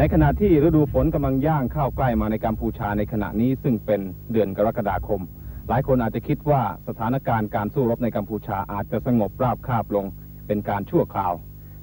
ในขณะที่ฤดูฝนกำลังย่างเข้าใกล้มาในกัมพูชาในขณะนี้ซึ่งเป็นเดือนกรกฎาคม หลายคนอาจจะคิดว่าสถานการณ์การสู้รบในกัมพูชาอาจจะสงบราบคาบลง เป็นการชั่วคราว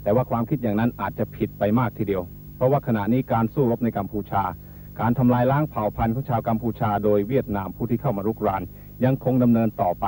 แต่ว่าความคิดอย่างนั้นอาจจะผิดไปมากทีเดียว เพราะว่าขณะนี้การสู้รบในกัมพูชา การทำลายล้างเผ่าพันธุ์ของชาวกัมพูชา โดยเวียดนามผู้ที่เข้ามารุกรานยังคงดำเนินต่อไป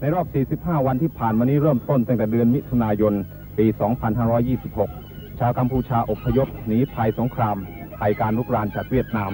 ในรอบ 45 วันที่ผ่านมานี้เริ่มต้นตั้งแต่เดือนมิถุนายน ปี 2526 ชาวกัมพูชาอพยพหนีภัยสงครามภัยการลุกรานจากเวียดนาม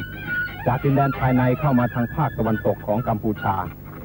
จากดินแดนภายในเข้ามาทางภาคตะวันตกของกัมพูชา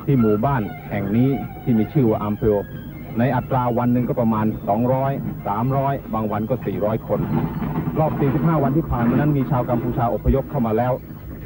ที่หมู่บ้านแห่งนี้ที่มีชื่อว่าอัมเพลในอัตราวันหนึ่งก็ประมาณ 200 300 บางวันก็ 400 คน รอบ 45 วันที่ผ่านมานั้นมีชาวกัมพูชาอพยพเข้ามาแล้ว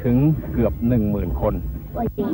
ถึงเกือบ 10,000 คน អុយទី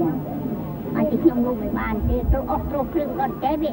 អញទីខ្ញុំលោកមិនបានទេទៅអស់គ្រោះគ្រឿងគាត់ចេះវា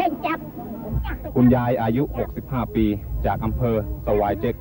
លេងចាប់ចាក់ទៅ คุณยายอายุ 65 ปี จากอำเภอสวายเจ็ก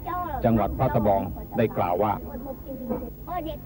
จังหวัดพระตะบองได้กล่าวว่า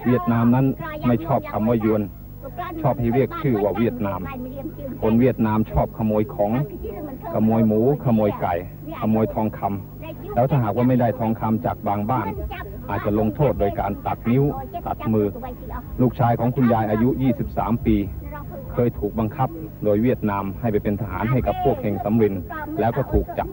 เวียดนามนั้นไม่ชอบคำว่ายวน ชอบให้เรียกชื่อว่าเวียดนาม คนเวียดนามชอบขโมยของ ขโมยหมู ขโมยไก่ ขโมยทองคำแล้วถ้าหากว่าไม่ได้ทองคำจากบางบ้าน อาจจะลงโทษโดยการตัดนิ้ว ตัดมือ ลูกชายของคุณยายอายุ 23 ปี เคยถูกบังคับโดยเวียดนามให้ไปเป็นทหารให้กับพวกเฮงสำริน แล้วก็ถูกจับ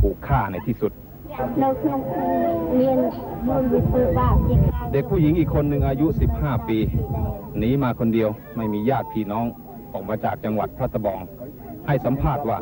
ถูกฆ่าในที่สุด เด็กผู้หญิงอีกคนหนึ่งอายุ 15 ปีหนีมาคนเดียวไม่มีญาติพี่น้องออกมาจากจังหวัดพระตะบอง ให้สัมภาษณ์ว่า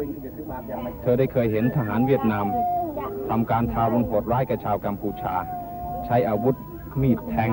เธอได้เคยเห็นทหารเวียดนามทำการทารุณโหดร้ายกับชาวกัมพูชา ใช้อาวุธมีดแทง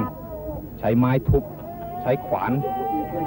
ใช้ไม้ทุบ ใช้ขวาน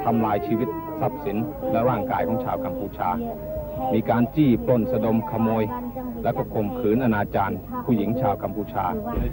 ทำลายชีวิตทรัพย์สินและร่างกายของชาวกัมพูชา มีการจี้ปล้นสะดมขโมย และก็ข่มขืนอนาจารผู้หญิงชาวกัมพูชา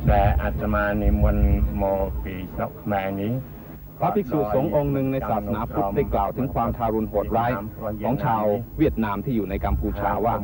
แต่อาตมาในมวลโมปีนกแมนี้พระภิกษุสงฆ์องค์หนึ่งในศาสนาพุทธได้กล่าวถึงความทารุณโหดร้ายของชาวเวียดนามที่อยู่ในกัมพูชาว่า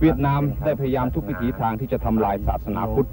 เวียดนามได้พยายามทุกวิถีทางที่จะทำลายศาสนาพุทธ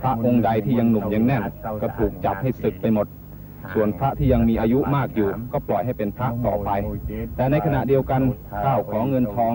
พระองค์ใดที่ยังหนุ่มยังแน่น ก็ถูกจับให้ศึกไปหมด ส่วนพระที่ยังมีอายุมากอยู่ ก็ปล่อยให้เป็นพระต่อไป แต่ในขณะเดียวกันข้าวของเงินทอง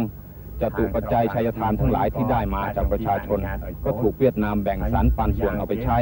จตุปัจจัยชัยทานทั้งหลายที่ได้มาจากประชาชน ก็ถูกเวียดนามแบ่งสรรปันส่วนเอาไปใช้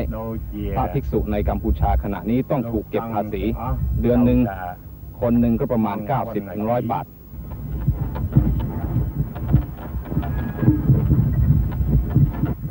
พระภิกษุในกัมพูชาขณะนี้ต้องถูกเก็บภาษี เดือนหนึ่งคนหนึ่งก็ประมาณ 90ถึง100 บาท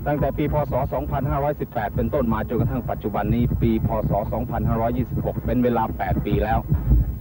ตั้งแต่ปี พศ 2518 เป็นต้นมาจนกระทั่งปัจจุบันนี้ปี พศ 2526 เป็นเวลา 8 ปีแล้ว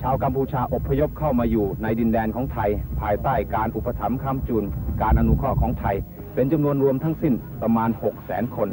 ชาวกัมพูชาอพยพเข้ามาอยู่ในดินแดนของไทย ภายใต้การอุปถัมภ์ค้ำจุนการอนุเคราะห์ของไทย เป็นจำนวนรวมทั้งสิ้นประมาณ 600,000 คน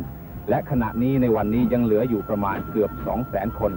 และขณะนี้ในวันนี้ยังเหลืออยู่ประมาณเกือบ 200,000 คน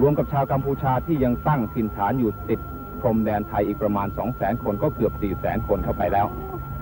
รวมกับชาวกัมพูชาที่ยังตั้งถิ่นฐานอยู่ติดพรมแดนไทยอีกประมาณ 200,000 คนก็เกือบ 400,000 คนเข้าไปแล้ว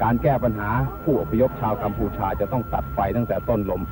การแก้ปัญหาผู้อพยพชาวกัมพูชาจะต้องตัดไฟตั้งแต่ต้นลม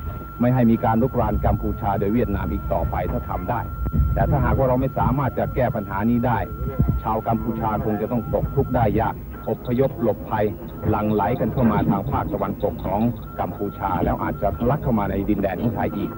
ไม่ให้มีการลุกรานกัมพูชาโดยเวียดนามอีกต่อไปถ้าทำได้ แต่ถ้าหากว่าเราไม่สามารถจะแก้ปัญหานี้ได้ ชาวกัมพูชาคงจะต้องตกทุกข์ได้ยากอพยพหลบภัยหลั่งไหลกันเข้ามาทางภาคตะวันตกของกัมพูชา แล้วอาจจะทะลักเข้ามาในดินแดนของไทยอีก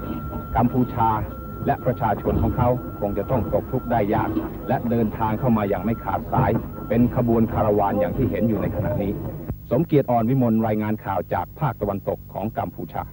กัมพูชาและประชาชนของเขาคงจะต้องตกทุกข์ได้ยาก และเดินทางเข้ามาอย่างไม่ขาดสาย เป็นขบวนคาราวานอย่างที่เห็นอยู่ในขณะนี้ สมเกียรติอ่อนวิมลรายงานข่าวจากภาคตะวันตกของกัมพูชา